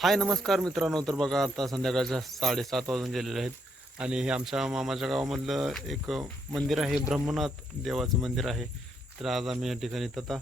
हाय नमस्कार मित्रांनो. तर बघा आता संध्याकाळच्या साडेसात वाजून गेलेले आहेत. आणि हे आमच्या मामाच्या गावामधलं एक मंदिर आहे ब्रह्मनाथ देवाचं मंदिर आहे. तर आज आम्ही या ठिकाणी आता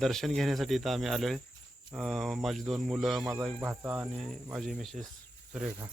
दर्शन घेण्यासाठी इथं आम्ही आलो आहे माझी दोन मुलं माझा एक भाचा आणि माझी मिसेस सुरेखा.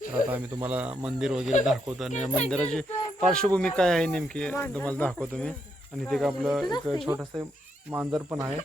तर आता आम्ही तुम्हाला मंदिर वगैरे दाखवतो. आणि या मंदिराची पार्श्वभूमी काय आहे नेमकी तुम्हाला दाखवतो मी. आणि तिथे आपलं एक छोटंसं मांजर पण आहे.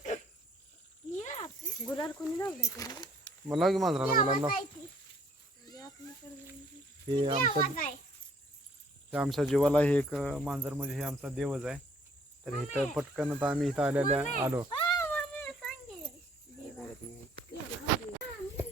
मला की मांजराला बोलायला हे आमच्या हे आमच्या जीवाला हे एक मांजर म्हणजे हे आमचा देवच आहे. तर इथं पटकन आता आम्ही इथं आलेल्या आलो.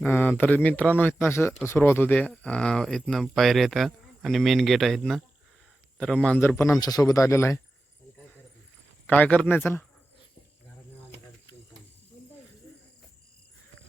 अं, तर मित्रांनो इथनं असं सुरुवात होते. अं, इथनं पायऱ्या येतं आणि मेन गेट आहे इथनं. तर मांजर पण आमच्यासोबत आलेलं आहे. काय करत नाही चला.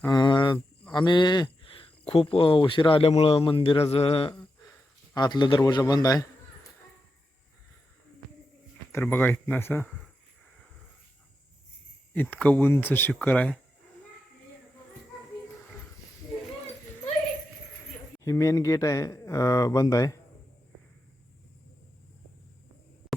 अं, आम्ही खूप उशिरा आल्यामुळं मंदिराचं आतलं दरवाजा बंद आहे. तर बघा इथनं असं इतकं उंच शिखर आहे. हे मेन गेट आहे बंद आहे.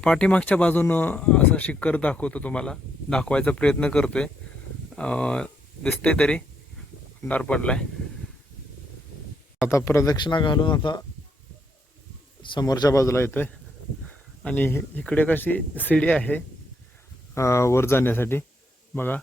पाठीमागच्या बाजूनं असं शिखर दाखवतो तुम्हाला. दाखवायचा प्रयत्न करतोय. दिसतंय तरी. अंधार पडलाय. आता प्रदक्षिणा घालून आता समोरच्या बाजूला येतोय. आणि इकडे कशी शिडी आहे वर जाण्यासाठी. बघा.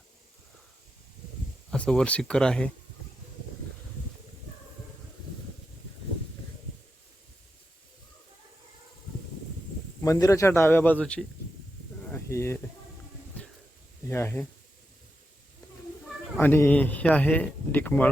असं वर शिखर आहे. मंदिराच्या डाव्या बाजूची हे हे आहे. आणि हे आहे डिकमळ.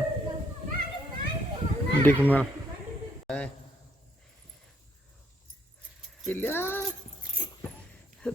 डिकमळ.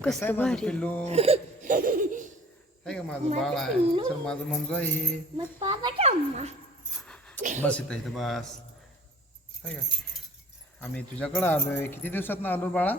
कसं भारी. पिल्लू? आहे का माझं बाळ आहे? चल माझं मंजू आहे. बस इथं इथं बस. आहे का? आम्ही तुझ्याकडं आलोय. किती दिवसात ना आलो बाळा?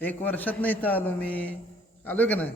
एक वर्षात नाही इथं आलो मी. आलोय का नाही.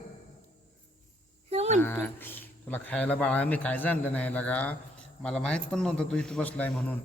तुला खायला बाळा मी काय जाणलं नाही का मला माहीत पण नव्हतं तू इथं बसलाय म्हणून.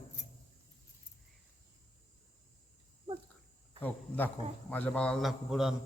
हो दाखव. माझ्या बाळाला दाखव पुढं.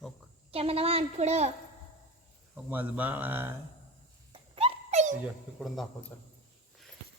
हो कॅमेरामॅन पुढं. हो माझं बाळ आहे. ये, इकडून दाखव चल.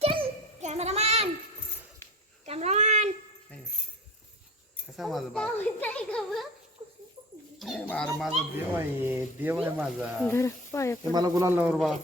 चल कॅमेरामॅन. कॅमेरामॅन? कसं माझं बाळ? अरे माझा देव आहे देव आहे माझा. पाय ते मला गुलाल लावर बाळा.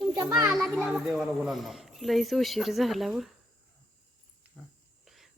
तुमच्या बाळाला माझ्या देवाला गुलाल लाव. लईच उशीर झाला व.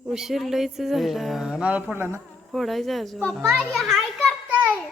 उशीर लईच ते, झाला. अं, नारळ फोडला ना? फोडायचं अजून. हाय करतय.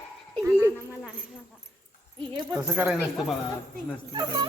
तसं करायचं नसतं मला नसतं करायचं.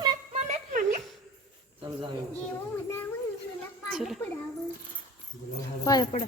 चल जाऊया. पाय पडा.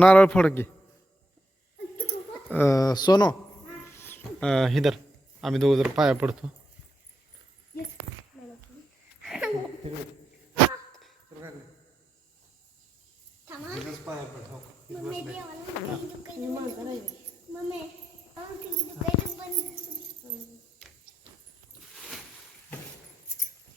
नारळ फोड की सोनो. हिदर. आम्ही दोघं जर पाया पडतो. पाया पडतो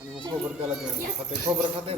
आणि मग खोबरं त्याला देऊ खाते. खोबरं खाते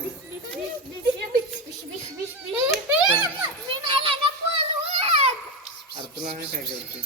अरे तुला नाही काय करते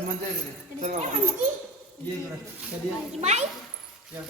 म्हणजे.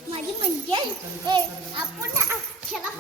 माझी म्हणजे आपण अक्षरा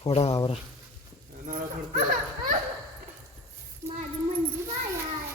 फोडा आवरा नारळ फोडतो माझी म्हणजे काय आहे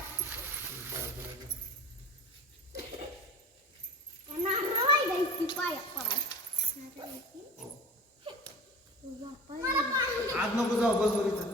त्यांना हरवाय गायची पाया पडाय आज नको जाऊ बस इथं.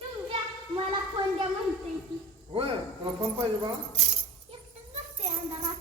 तुमच्या मला फोन द्या म्हणते ती होय तुला फोन पाहिजे बा. एकटंच बसते अंधारात.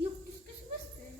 एकटीच कसं बसते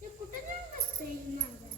ते कुठं जाऊन बसते माझ्या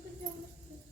कुठं जाऊन बसते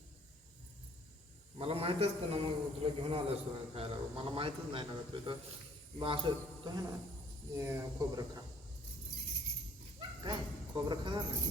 मला माहीत असतं ना मग तुला घेऊन आलो असतो खायला. मला माहितच नाही ना तू तर मग असं तो आहे ना खोबरं खा. काय? खोबरं खाणार नाही?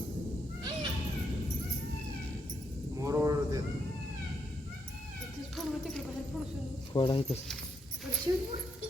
मोर आहे कसं?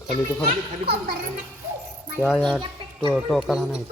खाली तो फळ खबर नाही. या या टो टोकाला नाही.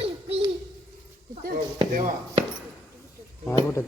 देवा. कुठं?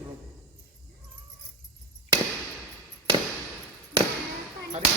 खाली.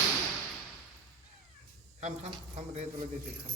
थांब थांब थांब रे तुला देते थांब.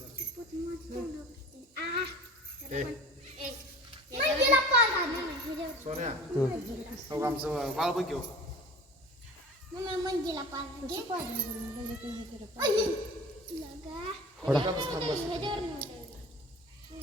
ए. सोन्या हो आमचं बाळ बघ घेऊ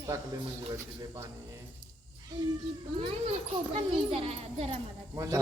टाकले म्हणजे पाणी. म्हणजे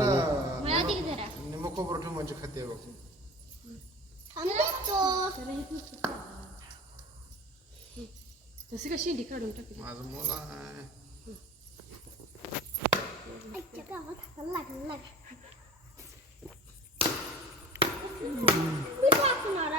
निम खोबरं ठेवून म्हणजे खाते बघ थांबतो तसे का शेंडी काढून टाकली माझं मुलं आहे आजच्या गावात लागलं लाग काय म्हणलं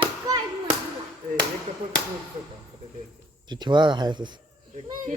ए, एक कप फ्रूट ठेव का? आता ते- ते ठेवा आहे तसं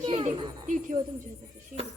शेंडी ती ठेवा तुमच्या हातात शेंडी.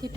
ती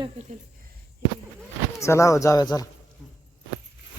चला हो जाऊया चला.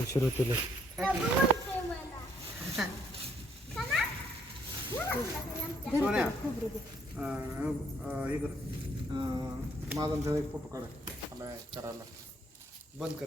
उशीर होतील सोन्या हे कर. माझा त्याचा एक फोटो काढ. करायला. बंद कर.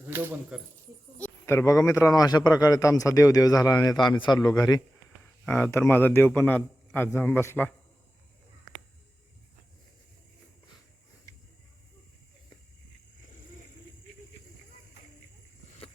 व्हिडिओ बंद कर. तर बघा मित्रांनो अशा प्रकारे तर आमचा देवदेव झाला आणि आता आम्ही चाललो घरी. तर माझा देव पण आज आज जाऊन बसला.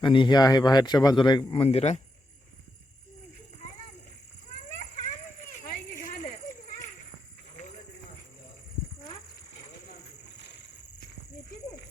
आणि हे आहे बाहेरच्या बाजूला एक मंदिर आहे.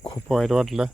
खूप वाईट वाटलं.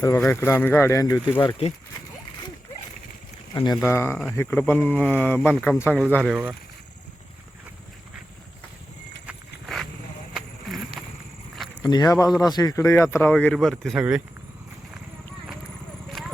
तर बघा इकडं आम्ही गाडी आणली होती बारकी. आणि आता इकडं पण बांधकाम चांगलं झालं बघा. आणि ह्या बाजूला असं इकडे यात्रा वगैरे भरते सगळी.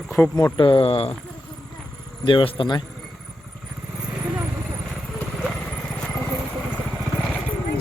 खूप मोठं देवस्थान आहे.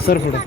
सर पुढे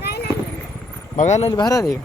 बघायला आली बाहेर आली?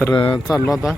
तर चाललो आता.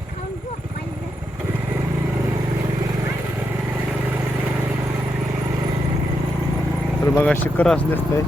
तर बघा शिखर असं दिसतंय.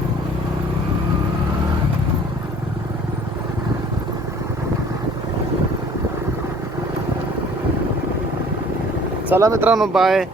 चला मित्रांनो बाय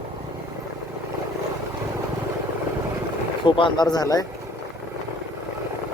खूप अंधार झालाय.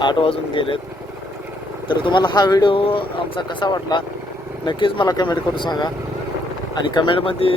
आठ वाजून गेलेत. तर तुम्हाला हा व्हिडिओ आमचा कसा वाटला? नक्कीच मला कमेंट करून सांगा. आणि कमेंटमध्ये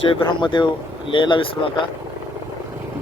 जय ब्रह्मदेव लिहायला विसरू नका.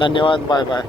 धन्यवाद बाय बाय